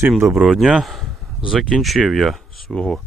Всім доброго дня. Закінчив я свого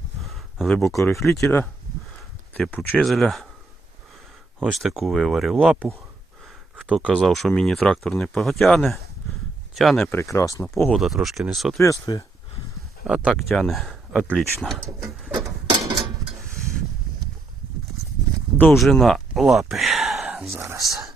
глибокорихлітеля типу чизеля. Ось таку виварив лапу. Хто казав, що міні-трактор не потягне, тяне прекрасно. Погода трошки не соответствує, а так тяне отлично. Довжина лапи зараз.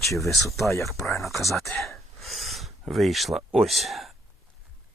Чи висота, як правильно казати вийшла ось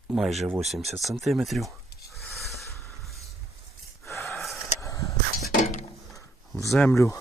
майже 80 сантиметрів. В землю.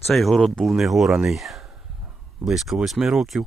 Цей город був не гораний близько 8 років.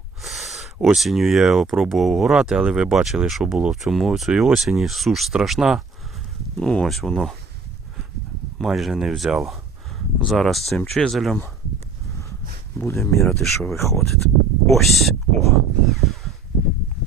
Осінню я його пробував горати, але ви бачили, що було в цьому цієї осені. Суш страшна. Ну ось воно майже не взяло. Зараз цим чизелем Будемо міряти, що виходить. Ось. О.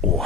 О.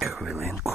Хвилинку.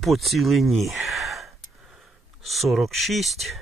По цілині 46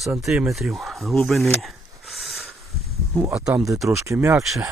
сантиметрів глибини. Ну, а там, де трошки м'якше,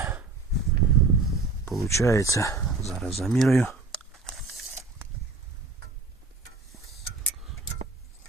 виходить, зараз заміряю.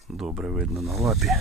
Добре видно на лапі.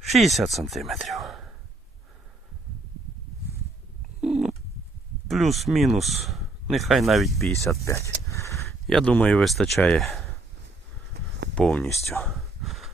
60 сантиметрів. Ну, плюс-мінус, нехай навіть 55. Я думаю, вистачає повністю.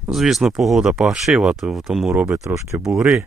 Звісно, погода погашива, тому робить трошки бугри.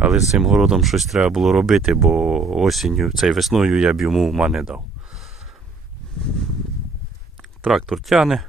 Але з цим городом щось треба було робити, бо осінню, цей весною я б йому ума не дав. Трактор тяне.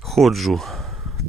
Ходжу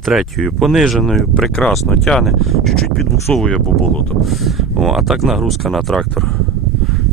третьою пониженою, прекрасно тяне, чуть-чуть підбуксовує по болоту. О, а так нагрузка на трактор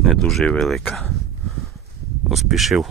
не дуже велика. Поспішив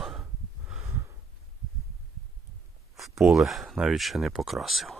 в поле, навіть ще не покрасив.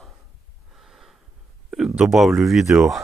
Добавлю відео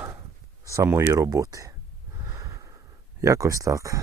самої роботи. Якось так.